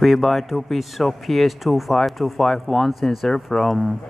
We buy two pieces of PS25251 sensor from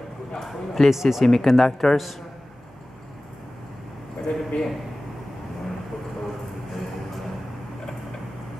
Plessey Semiconductors.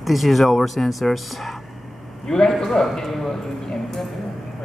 This is our sensors.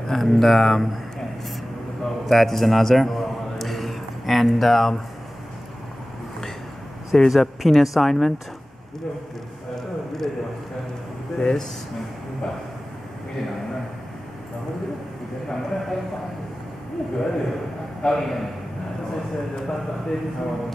And um, that is another. And um, there is a pin assignment. This.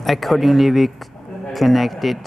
Accordingly, we connect it.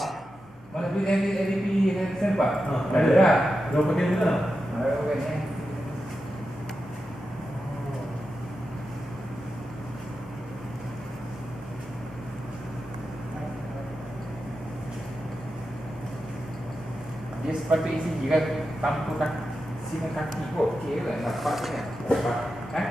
Dia sepatutnya isi jika tanpa kaki, simen kaki kot, okey lah dapat ni. Dapat. Eh?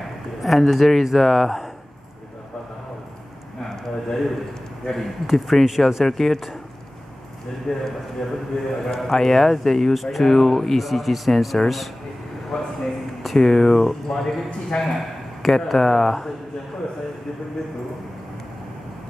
And there is a differential circuit. IS they use two ECG sensors to Kalau dia kecil sangat, get uh,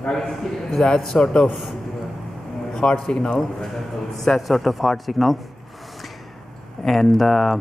lari sikit dia that sort of heart signal that sort of heart signal. And uh,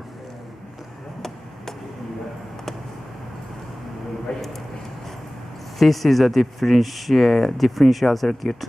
this is a differential differential circuit.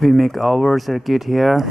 We make our circuit here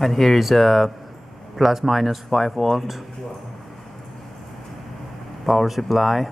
and here is a plus minus 5 volt power supply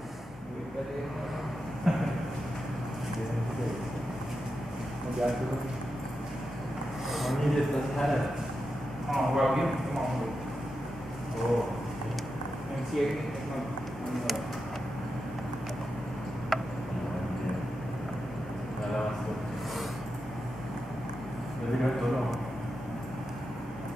oh,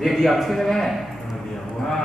Dia diam sikit kan? Dia diam. Ha,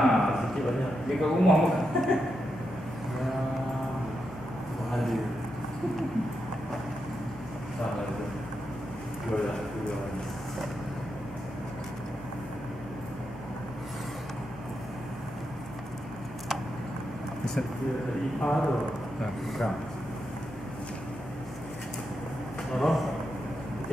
sikit banyak. Dia kat rumah pun. dia.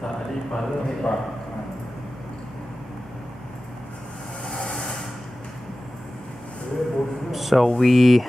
Hebat. Ha. so we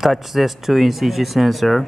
touch this 2 ECG sensor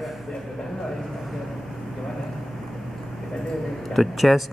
to chest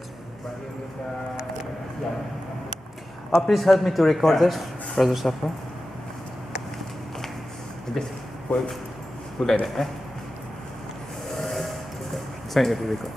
uh, please help me to record this brother Safa Habis. Pul pulai dah eh. Saya dulu rekod.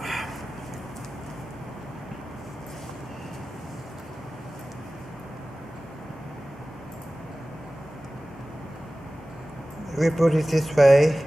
we put it this way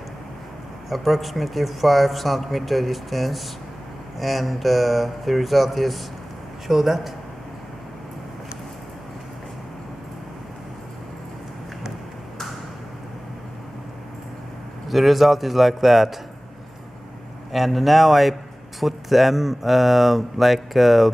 approximately 5 centimeter distance and uh, the result is show that the result is like that and now I put them uh, like uh,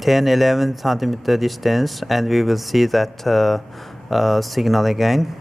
10 11 centimeter distance and we will see that uh, uh, signal again.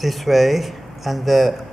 This way and the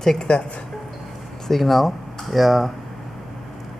take that signal. Yeah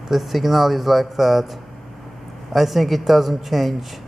the signal is like that. I think it doesn't change